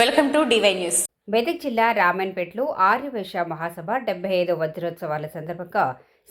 Welcome to DY news. Medak జిల్లా రామన్పేటలో ఆర్యవేశ మహాసభ డెబ్బై ఐదో వజ్రోత్సవాల సందర్భంగా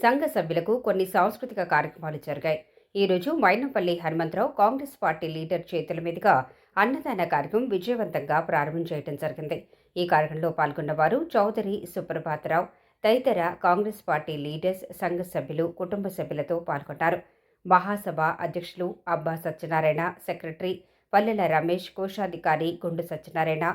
సంఘ సభ్యులకు కొన్ని సాంస్కృతిక కార్యక్రమాలు జరిగాయి. ఈ రోజు మైనంపల్లి హనుమంతరావు కాంగ్రెస్ పార్టీ లీడర్ చేతుల మీదుగా అన్నదాన కార్యక్రమం విజయవంతంగా ప్రారంభం చేయడం జరిగింది. ఈ కార్యక్రమంలో పాల్గొన్న వారు చౌదరి సుప్రభాతరావు తదితర కాంగ్రెస్ పార్టీ లీడర్స్ సంఘ సభ్యులు కుటుంబ సభ్యులతో పాల్గొన్నారు. మహాసభ అధ్యక్షులు అబ్బా సత్యనారాయణ సెక్రటరీ పల్లెల రమేష్ కోశాధికారి గుండు సత్యనారాయణ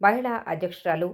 మహిళా అధ్యక్షురాలు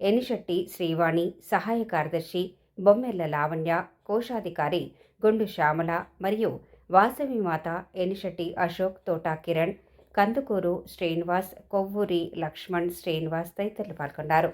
ఎనిశెట్టి శ్రీవాణి సహాయ కార్యదర్శి బొమ్మెర్ల లావణ్య కోశాధికారి గుండు శ్యామల మరియు వాసవి మాత ఎనిశెట్టి అశోక్ తోటా కిరణ్ కందుకూరు శ్రీనివాస్ కొవ్వూరి లక్ష్మణ్ శ్రీనివాస్ తదితరులు పాల్గొన్నారు.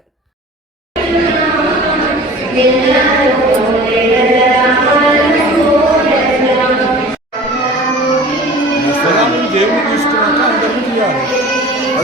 సలాములు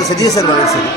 ಸರಿ ಸರ್ ಬರೋದು ಸರಿ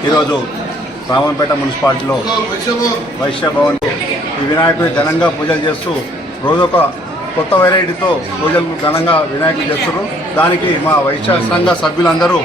ఈరోజు రామంపేట మున్సిపాలిటీలో వైశ్య భవన్ ఈ వినాయకుడి ఘనంగా పూజలు చేస్తూ రోజొక కొత్త వెరైటీతో పూజలు ఘనంగా వినాయకులు చేస్తున్నారు. దానికి మా వైశ్య సంఘ సభ్యులందరూ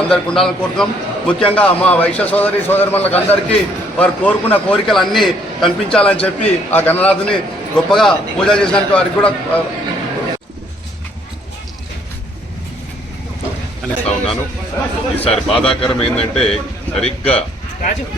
అందరికి ఉండాలని కోరుతున్నాం ముఖ్యంగా మా వైశ్య సోదరి సోదరులకు అందరికీ వారు కోరుకున్న కోరికలు అన్నీ కనిపించాలని చెప్పి ఆ గణనాథుని గొప్పగా పూజ చేసినందుకు వారికి కూడా అనిస్తా ఉన్నాను. ఈసారి బాధాకరం ఏంటంటే సరిగ్గా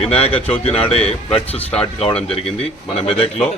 వినాయక చవితి నాడే ఫ్లడ్స్ స్టార్ట్ కావడం జరిగింది మన మెదక్లో.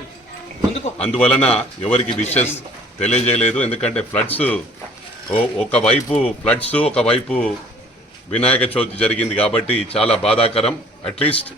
అందువలన ఎవరికి విషెస్ తెలియజేయలేదు ఎందుకంటే ఫ్లడ్స్ ఒకవైపు ఫ్లడ్స్ ఒకవైపు వినాయక చవితి జరిగింది కాబట్టి చాలా బాధాకరం. అట్లీస్ట్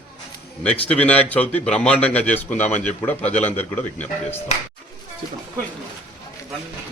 నెక్స్ట్ వినాయక చవితి బ్రహ్మాండంగా చేసుకుందామని చెప్పి కూడా ప్రజలందరికీ కూడా విజ్ఞప్తి చేస్తాం.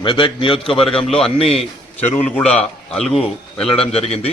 మెదక్ నియోజకవర్గంలో అన్ని చెరువులు కూడా అలుగు వెళ్ళడం జరిగింది.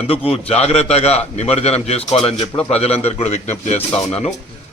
అందుకు జాగ్రత్తగా నిమజ్జనం చేసుకోవాలని చెప్పి కూడా ప్రజలందరికీ కూడా విజ్ఞప్తి చేస్తా ఉన్నాను.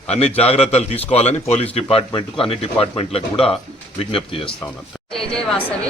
అన్ని జాగ్రత్తలు తీసుకోవాలని పోలీస్ డిపార్ట్మెంట్కు అన్ని డిపార్ట్మెంట్లకు కూడా విజ్ఞప్తి చేస్తా ఉన్నాను. జై జై వాసవి.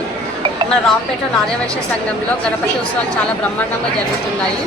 మన రాంపేట నార్యవైశ్య సంఘంలో గణపతి ఉత్సవాలు చాలా బ్రహ్మాండంగా జరుగుతున్నాయి.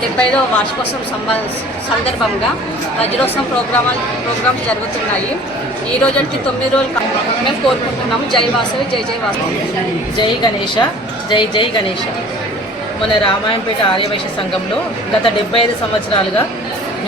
డెబ్బై ఐదవ వార్షికోత్సవం సంబ- సందర్భంగా వజ్రోత్సవం ప్రోగ్రామ్ ప్రోగ్రామ్స్ జరుగుతున్నాయి. ఈ రోజుకి తొమ్మిది రోజులు మేము కోరుకుంటున్నాము. జై వాసవి జై జై వాసవి. జై గణేష జై జై గణేష. మన రామాయంపేట ఆర్యవైశ్య సంఘంలో గత డెబ్బై ఐదు సంవత్సరాలుగా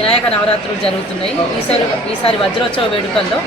వినాయక నవరాత్రులు జరుగుతున్నాయి. ఈసారి ఈసారి వజ్రోత్సవ వేడుకల్లో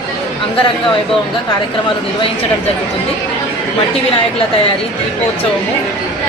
అంగరంగ వైభవంగా కార్యక్రమాలు నిర్వహించడం జరుగుతుంది. మట్టి వినాయకుల తయారీ దీపోత్సవము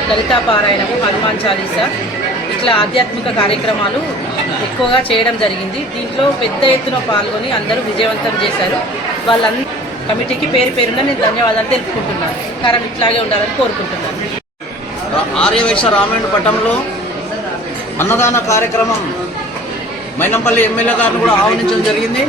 లలితా పారాయణము హనుమాన్ చాలీసా ఇట్లా ఆధ్యాత్మిక కార్యక్రమాలు ఎక్కువగా చేయడం జరిగింది. దీంట్లో పెద్ద ఎత్తున పాల్గొని అందరూ విజయవంతం చేశారు. వాళ్ళందరూ కమిటీకి పేరు పేరున నేను ధన్యవాదాలు తెలుపుకుంటున్నాను. కారణం ఇట్లాగే ఉండాలని కోరుకుంటున్నాను. ఆర్యవైశ్య రామాయణ పట్టణంలో అన్నదాన కార్యక్రమం మైనంపల్లి ఎమ్మెల్యే గారిని కూడా ఆహ్వానించడం జరిగింది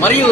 మరియు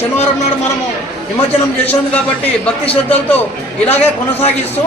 శనివారం నాడు మనము నిమజ్జనం చేసాం కాబట్టి భక్తి శ్రద్ధలతో ఇలాగే కొనసాగిస్తూ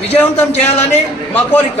విజయవంతం చేయాలని మా కోరిక